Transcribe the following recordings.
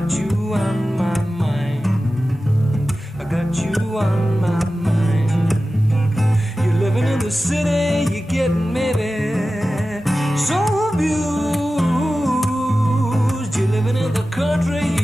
got you on my mind. I got you on my mind. You're living in the city, you're getting maybe so abused. You're living in the country,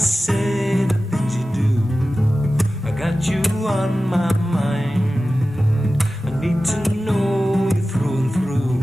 say the things you do? I got you on my mind. I need to know you through and through.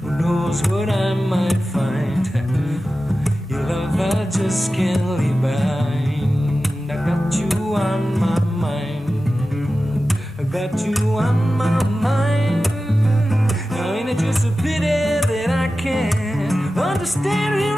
Who knows what I might find? Your love I just can't leave behind. I got you on my mind. I got you on my mind. Now ain't it just a pity that I can't understand you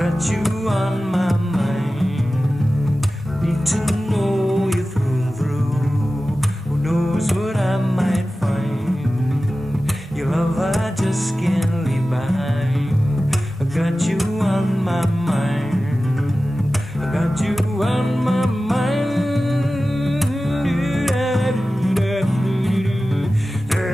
I you on my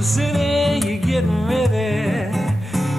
the city, you're getting ready.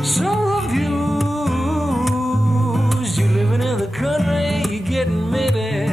So abused. You're living in the country, you're getting maybe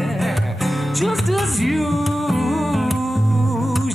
just as used.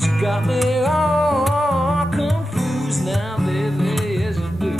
You got me all confused now, baby, yes you do.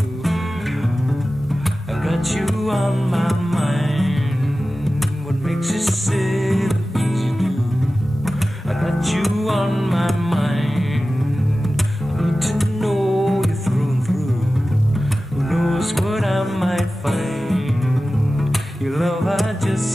I got you on my mind. What makes you say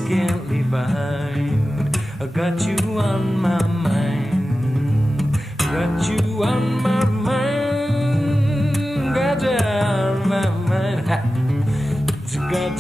Leave behind. I got you on my mind. Got you on my mind. Got you on my mind. Ha. Got